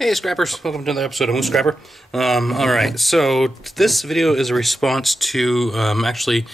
Hey Scrappers, welcome to another episode of Moose Scrapper. Um, Alright, so this video is a response to um, actually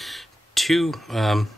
two um,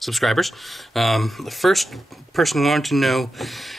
subscribers. Um, the first person wanted to know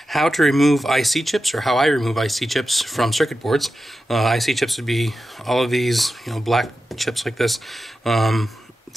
how to remove IC chips or how I remove IC chips from circuit boards. Uh, IC chips would be all of these, you know, black chips like this.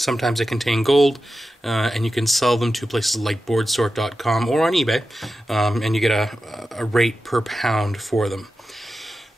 Sometimes they contain gold, uh, and you can sell them to places like boardsort.com or on eBay, um, and you get a, a rate per pound for them.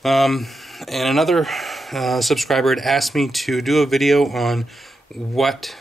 Um, and another uh, subscriber had asked me to do a video on what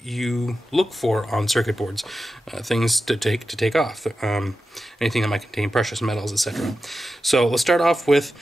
you look for on circuit boards, uh, things to take to take off, um, anything that might contain precious metals, etc. So let's start off with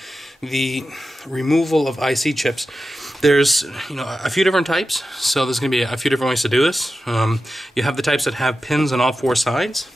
the removal of IC chips. There's you know a few different types, so there's going to be a few different ways to do this. Um, you have the types that have pins on all four sides.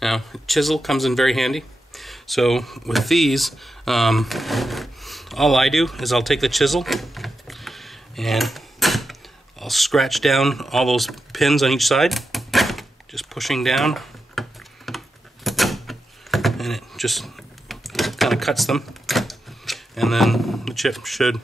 Now chisel comes in very handy. So with these, um, all I do is I'll take the chisel and I'll scratch down all those pins on each side, just pushing down, and it just kind of cuts them, and then the chip should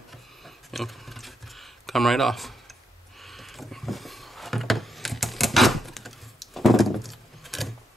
you know, come right off.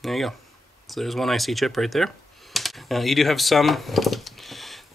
There you go. So there's one IC chip right there. Now you do have some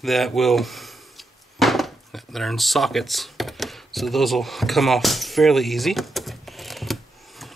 that will that are in sockets, so those will come off fairly easy,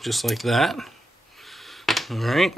just like that. All right.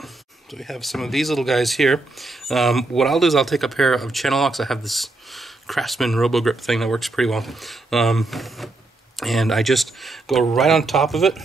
So we have some of these little guys here. Um, what I'll do is I'll take a pair of channel locks. I have this Craftsman Robo Grip thing that works pretty well. Um, and I just go right on top of it,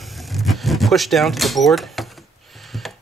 push down to the board,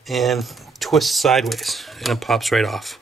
and twist sideways, and it pops right off.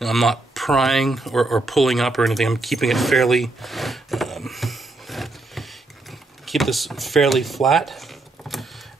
And I'm not prying or, or, pulling up or anything. I'm keeping it fairly, um, keep this fairly flat,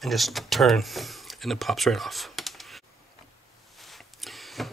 and just turn, and it pops right off.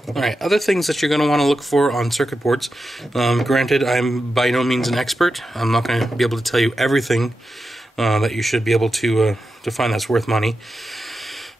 Alright, other things that you're going to want to look for on circuit boards. Um, granted, I'm by no means an expert. I'm not going to be able to tell you everything uh, that you should be able to, uh, to find that's worth money.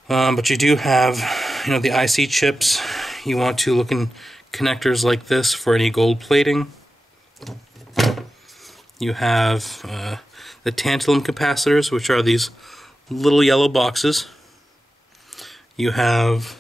Um, but you do have, you know, the IC chips. You want to look in connectors like this for any gold plating. You have uh, the tantalum capacitors, which are these little yellow boxes. You have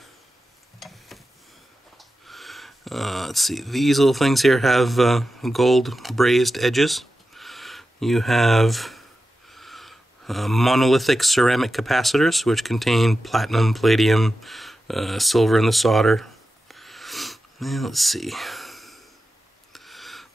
uh, let's see, these little things here have uh, gold brazed edges. You have uh, monolithic ceramic capacitors, which contain platinum, palladium, uh, silver in the solder. And let's see.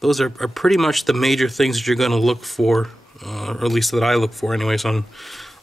Those are, are, pretty much the major things that you're going to look for, uh, or at least that I look for, anyways, on,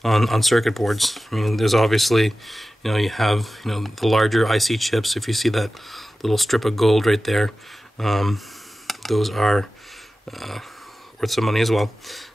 on on circuit boards. I mean, there's obviously, you know, you have you know the larger IC chips. If you see that little strip of gold right there. Um, those are uh, worth some money as well.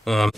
Um,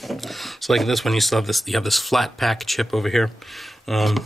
so like this one, you still have this. You have this flat pack chip over here. Um,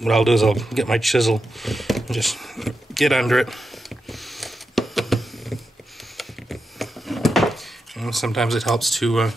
what I'll do is I'll get my chisel and just get under it. And sometimes it helps to uh,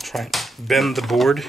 try and bend the board.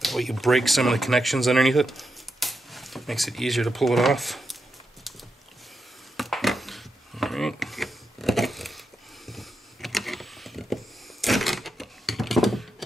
That way you break some of the connections underneath it. Makes it easier to pull it off. Alright.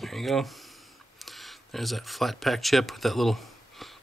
There you go. There's that flat pack chip with that little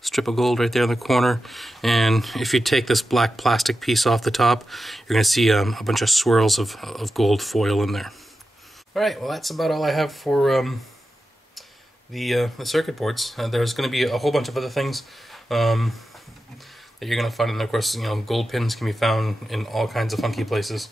strip of gold right there in the corner. And if you take this black plastic piece off the top, you're going to see um, a bunch of swirls of, of gold foil in there. Alright, well that's about all I have for um, the, uh, the circuit boards. Uh, there's going to be a whole bunch of other things. Um, that you're to find. And of course, you know, gold pins can be found in all kinds of funky places.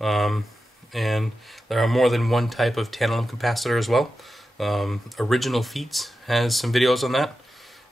Um, and there are more than one type of tantalum capacitor as well. Um, Original Feats has some videos on that.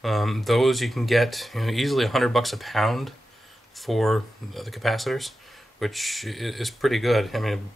Um, those you can get you know, easily 100 bucks a pound for the capacitors, which is pretty good. I mean,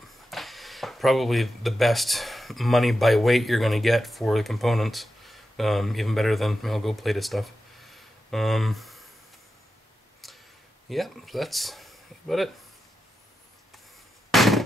probably the best money by weight you're going to get for the components, um, even better than you know, gold plated stuff. Um, yeah, that's about it.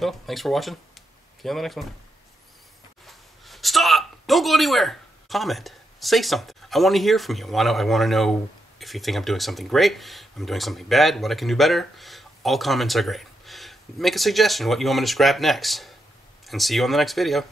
So, thanks for watching. See you on the next one. Stop! Don't go anywhere! Comment. Say something. I want to hear from you. I want to know if you think I'm doing something great, I'm doing something bad, what I can do better. All comments are great. Make a suggestion what you want me to scrap next. And see you on the next video.